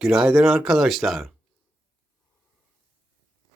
Günaydın arkadaşlar.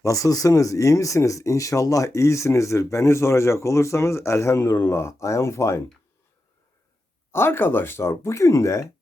Nasılsınız? İyi misiniz? İnşallah iyisinizdir. Beni soracak olursanız elhamdülillah. I am fine. Arkadaşlar bugün de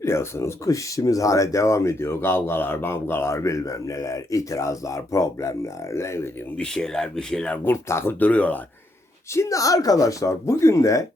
biliyorsunuz kış işimiz hala devam ediyor. Kavgalar, mavgalar, bilmem neler, itirazlar, problemler, ne bileyim bir şeyler bir şeyler grup takıp duruyorlar. Şimdi arkadaşlar bugün de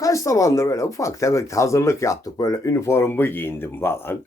kaç zamandır böyle ufak tefek hazırlık yaptık. Böyle üniformu giyindim falan.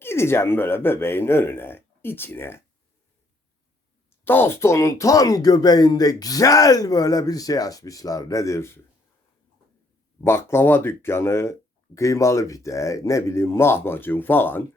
Gideceğim böyle bebeğin önüne, içine. Dostonun tam göbeğinde güzel böyle bir şey açmışlar. Nedir? Baklava dükkanı, kıymalı pide, ne bileyim lahmacun falan.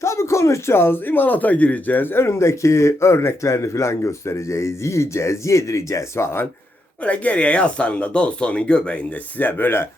Tabii konuşacağız, imalata gireceğiz. Önündeki örneklerini falan göstereceğiz, yiyeceğiz, yedireceğiz falan. Böyle geriye yaslanında Doston'un göbeğinde size böyle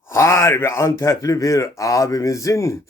harbi Antepli bir abimizin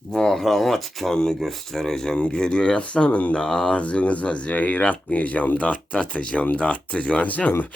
baklava dükkanını göstereceğim. Geriye yaslanın da ağzınıza zehir atmayacağım, datlatacağım, datlatacağım.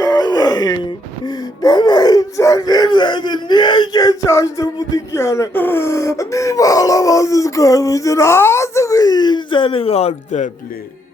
Bebeğim, bebeğim sen neredeydin? Niye geç açtın bu dükkanı? Bir bağlamasız koymuşsun. Ağzını yiyeyim senin Antepli.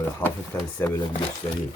Böyle hafiften size böyle bir göstereyim.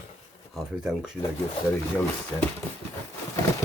Hafiften kuşu da göstereceğim size.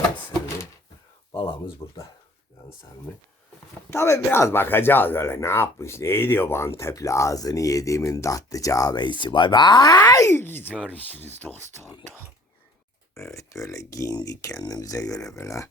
Yansırını. Balamız burada. Yansırını. Tabii biraz bakacağız öyle ne yapmış ne ediyor bu Antepli ağzını yediğimin tatlıcı ağabeysi. Bay bay. Görüşürüz dostum. Evet böyle giyindik kendimize göre böyle.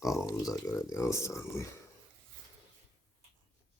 Kafamıza göre de yansırını.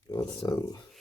Yansırını.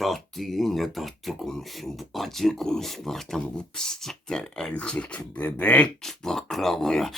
Tatlı yine tatlı konuşun. Bu acı konuşmaktan bu pislikler el çekin. Bebek baklavaya.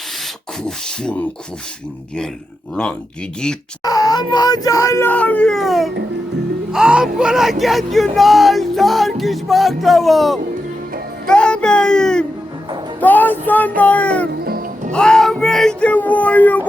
Kurşun kurşun gel. Lan didik. You. I'm gonna get you nice Turkish baklava. Bebeğim. Dansandayım. I am waiting for you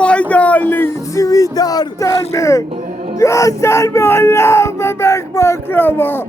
my darling sweetheart. Tell me. Göster mi Allah bebek baklava?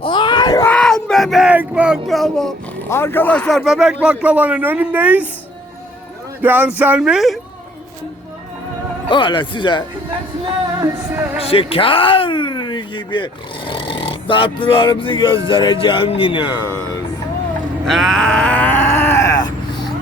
Hayvan bebek baklava. Arkadaşlar bebek baklavanın önündeyiz. Dansel mi? Öyle size şeker gibi tatlılarımızı göstereceğim yine. Ah!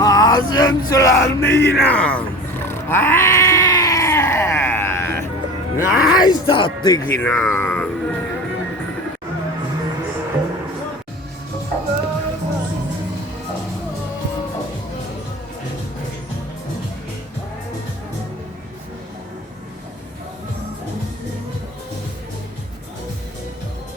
Ağzım sulandı yine. Ah! Nice tatlı yine.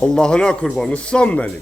Allah'ına kurban ustam benim.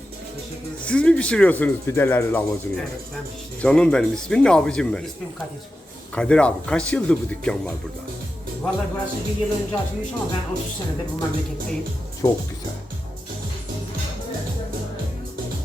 Siz mi pişiriyorsunuz pideleri lahmacunları? Evet ben pişiriyorum. Canım benim ismin ne abicim benim? İsmim Kadir. Kadir abi kaç yıldır bu dükkan var burada? Vallahi burası bir yıl önce açılmış ama ben 30 senedir bu memleketteyim. Çok güzel.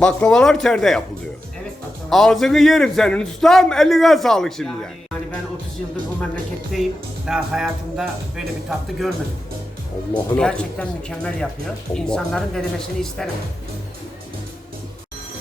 Baklavalar içeride yapılıyor. Evet bak. Ağzını yerim senin ustam. Eline sağlık şimdiden. Yani, yani ben 30 yıldır bu memleketteyim. Daha hayatımda böyle bir tatlı görmedim. Allah'ına kurban. Gerçekten mükemmel yapıyor. Allah. İnsanların denemesini isterim.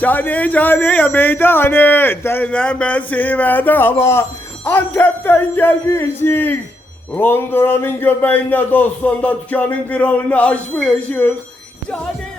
Cane caneye meydane denemesi bedava Antep'ten gelmişik Londra'nın göbeğinde Doston'da dükkanın kralını açmışık Cane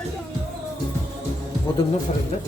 Odunlu fırındır.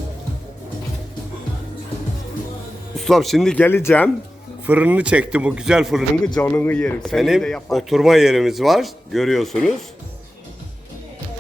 Ustam şimdi geleceğim Fırınını çektim bu güzel fırınını canını yerim Benim oturma yerimiz var görüyorsunuz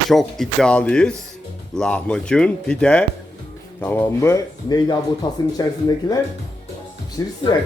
Çok iddialıyız Lahmacun, pide Tamam mı? Neydi abi bu tasın içerisindekiler? Pişirirsinler.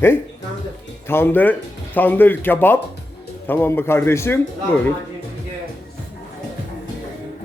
He? Tandır. Tandır, tandır kebap. Tamam mı kardeşim? Buyurun.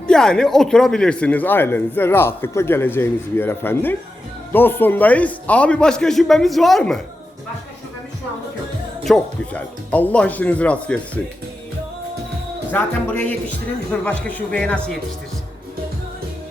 Yani oturabilirsiniz ailenizle rahatlıkla geleceğiniz bir yer efendim. Dostondayız. Abi başka şubemiz var mı? Çok güzel. Allah işinizi rast geçsin. Zaten buraya yetiştirilmiyor. Başka şubeye nasıl yetiştirsin?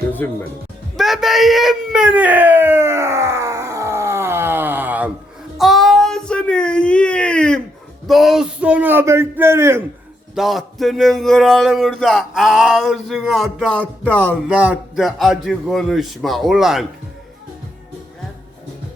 Gözüm benim. Bebeğim benim! Ağzını yiyeyim. Dostuna beklerim. Tatlının kralı burada. Ağzına tatlı tatlı acı konuşma. Ulan.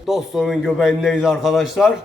Dostonun göbeğindeyiz arkadaşlar.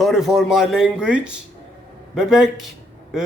Sorry for my language. Bebek eee,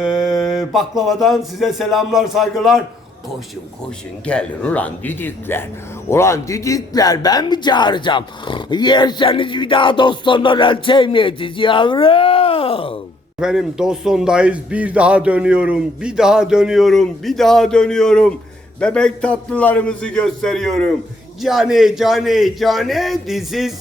baklavadan size selamlar saygılar. Koşun koşun gelin ulan düdükler. Ulan düdükler ben mi çağıracağım? Yerseniz bir daha dostonla ölçemeyiz yavrum. Efendim dostondayız bir daha dönüyorum bir daha dönüyorum bir daha dönüyorum. Bebek tatlılarımızı gösteriyorum. Cane cane cane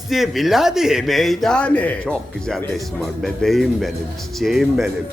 the bloody meydane. Çok güzel var bebeğim benim çiçeğim benim.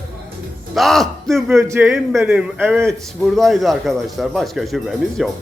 Tahtlı böceğim benim. Evet buradayız arkadaşlar. Başka şubemiz yok.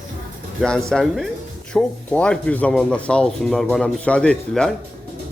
Cansel mi? Çok kuart bir zamanda sağ olsunlar bana müsaade ettiler.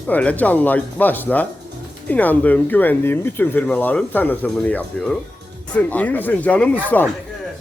Böyle canla başla inandığım, güvendiğim bütün firmaların tanıtımını yapıyorum. Sen iyi misin canım ustam?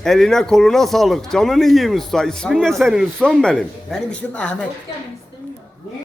Eline koluna sağlık. Canını yiyeyim usta. İsmin ne senin ustam benim? Benim ismim Ahmet.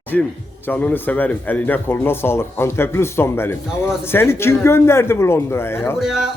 Cim, canını severim. Eline koluna sağlık. Antepli ustam benim. Sağ olasın, Seni teşekkür kim ederim. gönderdi bu Londra'ya Beni ya? buraya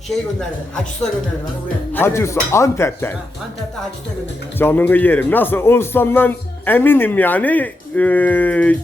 şey gönderdi. Hacı Usta gönderdi beni buraya. Hacı Usta, Antep'ten. Ha, Antep'te Hacı Usta gönderdi. Canını yerim. Nasıl? O ustamdan eminim yani. eee,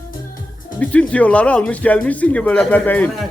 bütün tiyoları almış gelmişsin ki böyle bebeğin. evet.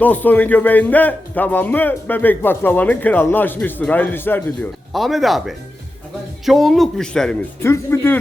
Dostonun göbeğinde tamam mı? Bebek baklavanın kralını açmışsın. Hayırlı işler diliyorum. Ahmet abi. Çoğunluk müşterimiz. Türk müdür?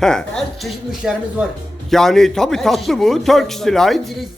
He. Her çeşit müşterimiz var. Yani tabii Her tatlı çeşit bu. müşterimiz Turkish var. Delight. İngiliz,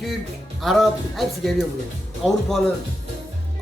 Türk, Arap hepsi geliyor buraya. Avrupalı.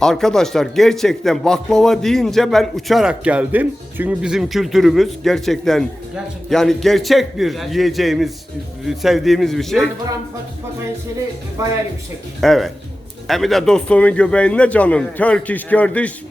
Arkadaşlar gerçekten baklava deyince ben uçarak geldim. Çünkü bizim kültürümüz gerçekten Gerçekten. yani gerçek bir Gerçek. yiyeceğimiz, sevdiğimiz bir şey. Yani buranın pot- potansiyeli bayağı yüksek. Evet. Hem de dostluğunun göbeğinde canım. Turkish, Kurdish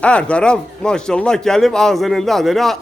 her taraf maşallah gelip ağzının tadını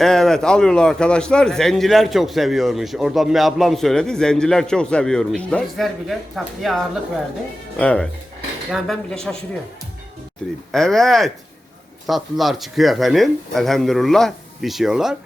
Evet alıyorlar arkadaşlar. Zenciler çok seviyormuş. Oradan bir ablam söyledi. Zenciler çok seviyormuşlar. İngilizler bile tatlıya ağırlık verdi. Evet. Yani ben bile şaşırıyorum. Evet. Tatlılar çıkıyor efendim. Elhamdülillah pişiyorlar.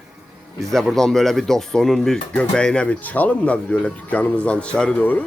Biz de buradan böyle bir dostonun bir göbeğine bir çıkalım da böyle dükkanımızdan dışarı doğru.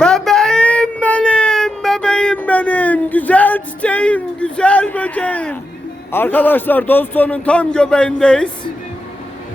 Bebeğim benim, bebeğim benim, güzel çiçeğim, güzel böceğim. Arkadaşlar Doston'un tam göbeğindeyiz.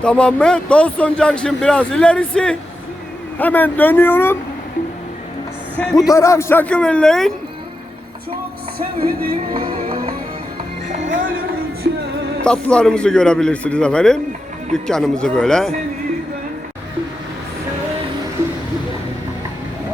Tamam mı? Doston Junction biraz ilerisi. Hemen dönüyorum. Bu taraf sevdim ölürce Tatlılarımızı görebilirsiniz efendim. Dükkanımızı böyle.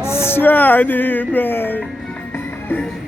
Seni ben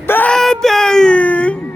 bebeğim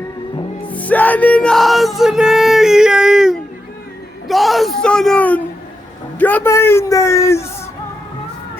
senin ağzını yiyeyim. Dansonun göbeğindeyiz.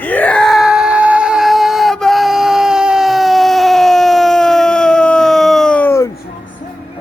Yeah, man!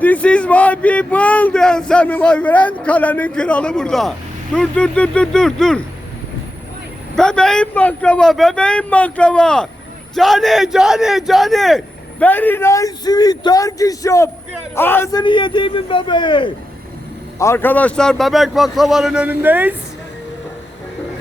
This is my people. Then sen mi my friend? Kalenin kralı burada. Dur dur dur dur dur dur. Bebeğim baklava, bebeğim baklava. Cani, cani, cani. Very nice sweet Turkish shop. Ağzını yediğimin bebeği. Arkadaşlar bebek baklavanın önündeyiz.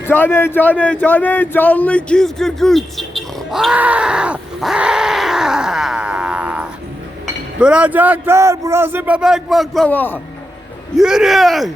Cane, cane, cane, canlı 243. Aa! Duracaklar. Burası bebek baklava. Yürü.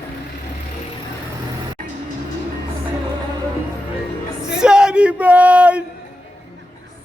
Seni ben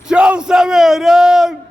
çok severim.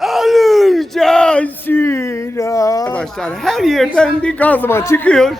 Ölürcesine. Arkadaşlar her yerden bir kazma çıkıyor.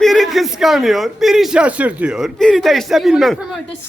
Biri kıskanıyor, biri şaşırtıyor, biri de işte bilmem.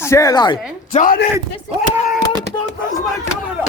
Şeyler. Canet! Aaa! Montajma kamera!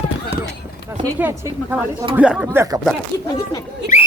Bir dakika, bir dakika, bir dakika. Gitme, gitme. gitme.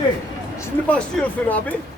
Şey, Şimdi başlıyorsun abi.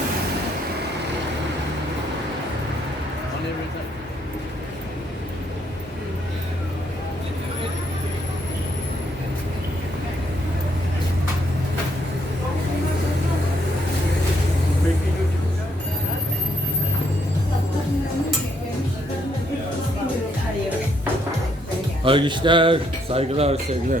Hayırlı işler, saygılar, sevgiler.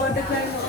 Bardakların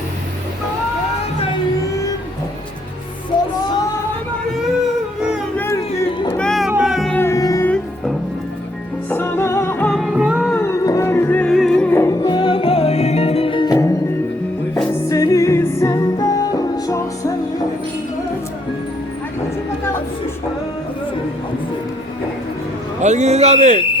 Hadi abi.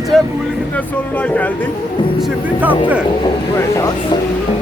Böylece bu bölümün de sonuna geldik. Şimdi tatlı koyacağız.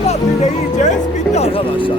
Tatlıyla yiyeceğiz. Bitti arkadaşlar.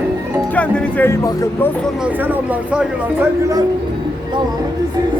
Kendinize iyi bakın. Dostlarına selamlar, saygılar, sevgiler. Tamam, disiz.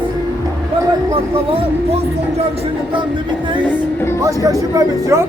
Bebek baklava, Boston Junction'ın tam dibindeyiz. Başka şüphemiz yok.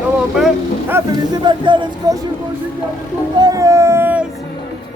Tamam mı? Hepinizi bekleriz. Koşun koşun gelin. Buradayız.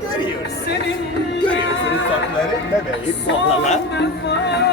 Görüyoruz. Görüyorsunuz tatlıları. Bebeğin baklava.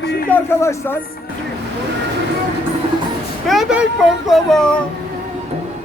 Şimdi arkadaşlar. Bebek baklava.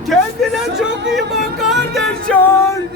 Kendine çok iyi bak kardeşim.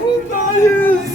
Buradayız.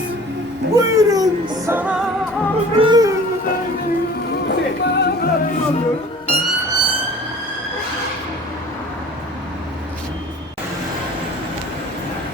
Buyurun. Sana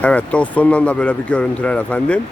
Evet dostundan da böyle bir görüntüler efendim.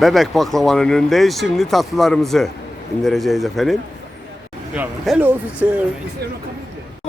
Bebek baklavanın önündeyiz. Şimdi tatlılarımızı indireceğiz efendim. Hello officer.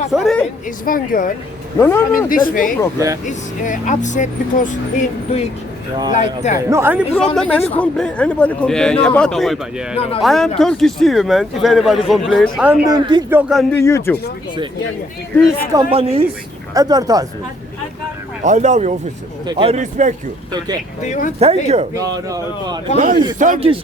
Sorry. Is one girl No no no. coming this is way no problem. is uh, upset because he doing like that. No any It's problem, any complaint, anybody complain no, about don't me? about Yeah, No, no, I am relax. Turkish TV man, if anybody complain. I'm doing TikTok and the YouTube. These companies advertising. I love you officer. I respect you. Okay. Do you want Thank you. No, no, we can't. Nice Turkish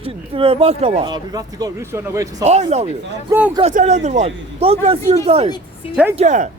uh, baklava. Uh, we have to go. We're just on our way to. I love you. Go catch another one. Don't waste your time. Take care.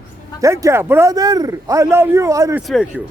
Take care. Brother, I love you. I respect you.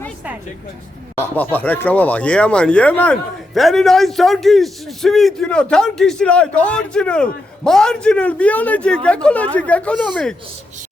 Bak bak bak reklama bak. Yemen, Yemen. Very nice Turkish, sweet, you know. Turkish delight, original, marginal, biologic, ecologic, economic.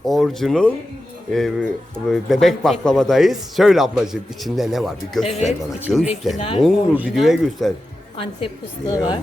Original e, bebek baklavadayız. Söyle ablacığım içinde ne var? Bir göster Evet, bana. içindekiler Göster. Ne olur orijinal. videoya göster. Antep fıstığı var.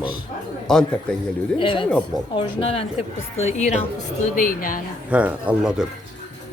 Antep'ten geliyor değil mi? Evet. Sen ablam. Orijinal Antep fıstığı, İran fıstığı değil yani. He anladım.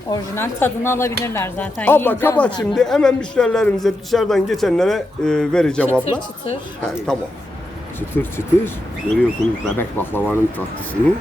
Orijinal tadını alabilirler zaten. Abla kapat anlarlar. şimdi hemen müşterilerimize düşeriden geçenlere e, vereceğim Çıtır abla. çıtır. He tamam. Çıtır çıtır görüyorsunuz bebek baklavanın tatlısını.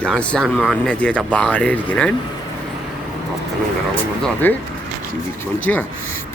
Cansel anne diye de bağırırken tatlının kralı burada adı. Şimdi ilk önce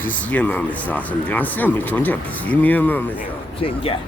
biz yememiz lazım Cansel. İlk önce biz yemememiz lazım. Sen gel.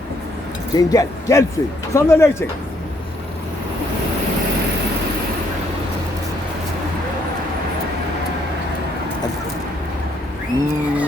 Sen gel. Gel sen. Sana ne çek?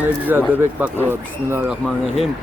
Ne güzel bebek baklava. Bismillahirrahmanirrahim.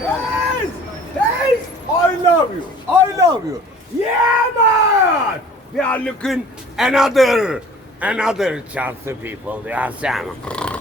Yes! Yes! I love you. I love you. Yeah, man! We are looking another, another chance people. We are Sam.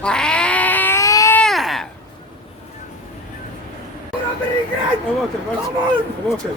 Ah! Come on!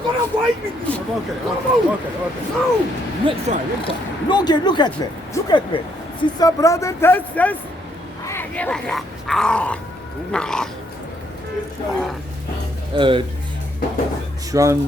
Gonna fight with you. Okay, Come on. okay, okay. No! Next time, next time. Look at, look at me. Look at me. Sister, brother, test, test. Evet. Şu an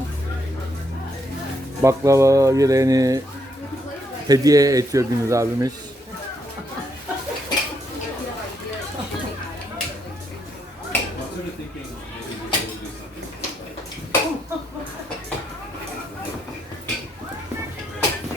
baklava yüreğini hediye ediyor Deniz abimiz.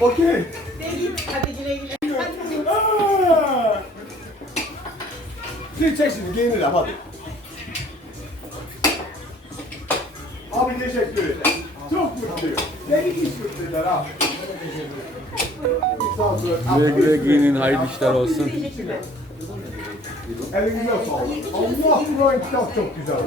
Okey. Hadi güle güle. Siz çek şimdi giyinir abi hadi. Abi teşekkür ederim. Çok mutluyum. Seni hiç mutlu eder abi. Güle güle giyinin, hayırlı işler olsun. Elinize sağlık. Allah bu kitap çok güzel.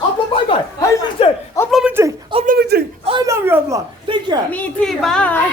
Abla bay bay. Hayırlı işler. Ablamı çek. Ablamı çek. I love you abla. Take care. Me too, bye.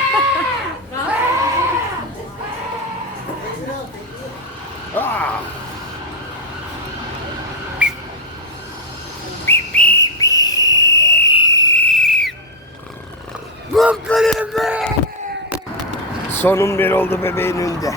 Sonun bir oldu bebeğin önünde.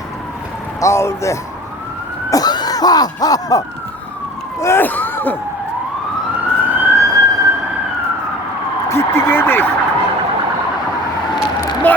Aldı.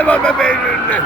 Bay bebeğin önüne.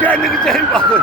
Kendinize iyi bakın.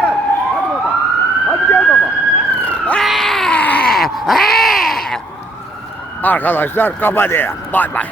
Gel. Hadi baba. Hadi gel baba. Arkadaşlar kapadı. Bay bay.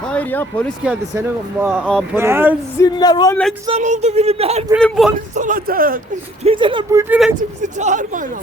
Hayır ya polis geldi seni ampulü. Gelsinler var ne güzel oldu film. Her film polis olacak. Geceler bu birinci bizi çağırmayın.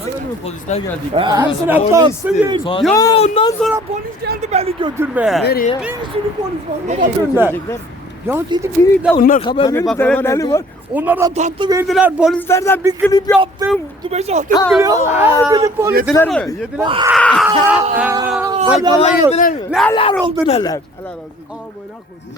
Polisler geldi. Her sıra tatlı değil. Ya ondan sonra polis geldi beni götürmeye. Nereye? Bir sürü polis var. Nereye götürecekler? Ya dedi biri de onlar haber Hani verdi. var. Onlar da tatlı verdiler. Polislerden bir klip yaptım. Beş altı Aa, klip. Aa, Yediler mi? Yediler mi? Aa, Baklava neler yediler oldu? mi? Neler oldu neler. Helal olsun. Amına koyayım.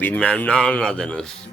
Bilmem ne anladınız.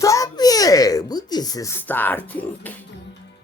Tabii bu dizi starting.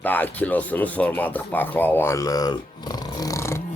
Daha kilosunu sormadık baklavanın.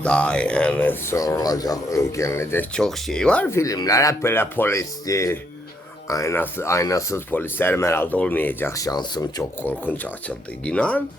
Daha yani sorulacak, öykenilecek çok şey var. Filmler hep böyle polisli. Aynası, aynasız polisler herhalde olmayacak şansım çok korkunç açıldı inan.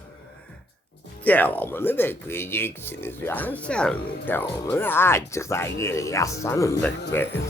Devamını bekleyeceksiniz yani sen devamını azıcık daha geri yaslanın bekleyin.